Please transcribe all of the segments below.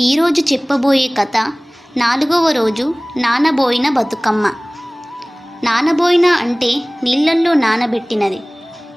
ఈరోజు చెప్పబోయే కథ నాలుగవ రోజు నానబోయిన బతుకమ్మ. నానబోయిన అంటే నీళ్ళల్లో నానబెట్టినది.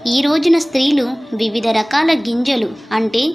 ఈ రోజున స్త్రీలు వివిధ రకాల గింజలు అంటే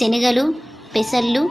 శనగలు పెసళ్ళు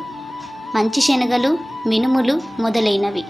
మంచి శనగలు మినుములు మొదలైనవి.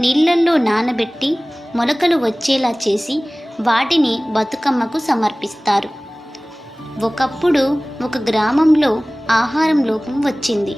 నీళ్ళల్లో నానబెట్టి మొలకలు వచ్చేలా చేసి వాటిని బతుకమ్మకు సమర్పిస్తారు. ఒకప్పుడు ఒక గ్రామంలో ఆహారం లోపం వచ్చింది.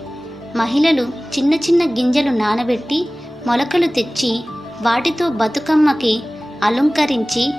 మహిళలు చిన్న చిన్న గింజలు నానబెట్టి మొలకలు తెచ్చి వాటితో బతుకమ్మకి అలంకరించి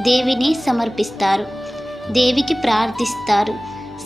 దేవిని సమర్పిస్తారు. దేవికి ప్రార్థిస్తారు.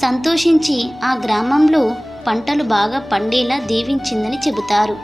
సంతోషించి ఆ గ్రామంలో పంటలు బాగా పండేలా దీవించిందని చెబుతారు.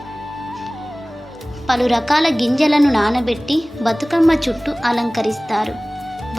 పలు రకాల గింజలను నానబెట్టి బతుకమ్మ చుట్టూ అలంకరిస్తారు.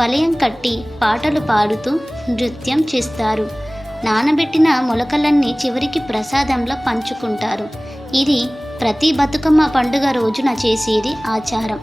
వలయం కట్టి పాటలు పాడుతూ నృత్యం చేస్తారు. నానబెట్టిన మొలకలన్నీ చివరికి ప్రసాదంలో పంచుకుంటారు. ఇది ప్రతి బతుకమ్మ పండుగ రోజున చేసేది ఆచారం.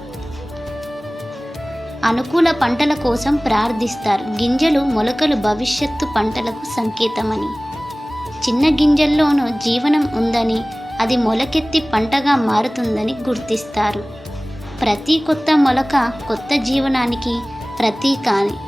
అనుకూల పంటల కోసం ప్రార్థిస్తారు. గింజలు మొలకలు భవిష్యత్తు పంటలకు సంకేతమని. చిన్న గింజల్లోనూ జీవనం ఉందని అది మొలకెత్తి పంటగా మారుతుందని గుర్తిస్తారు. ప్రతి కొత్త మొలక కొత్త జీవనానికి ప్రతీక అని.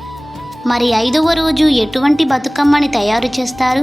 మరి ఐదవ రోజు ఎటువంటి బతుకమ్మని తయారు చేస్తారు?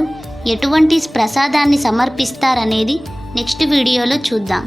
ఎటువంటి ప్రసాదాన్ని సమర్పిస్తారనేది నెక్స్ట్ వీడియోలో చూద్దాం.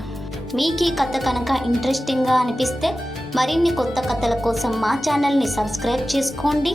మీకు ఈ కథ కనుక ఇంట్రెస్టింగ్గా అనిపిస్తే మరిన్ని కొత్త కథల కోసం మా ఛానల్ని సబ్స్క్రైబ్ చేసుకోండి.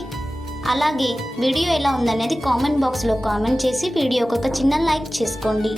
అలాగే వీడియో ఎలా ఉందనేది కామెంట్ బాక్స్లో కామెంట్ చేసి వీడియోకి ఒక చిన్న లైక్ చేసుకోండి.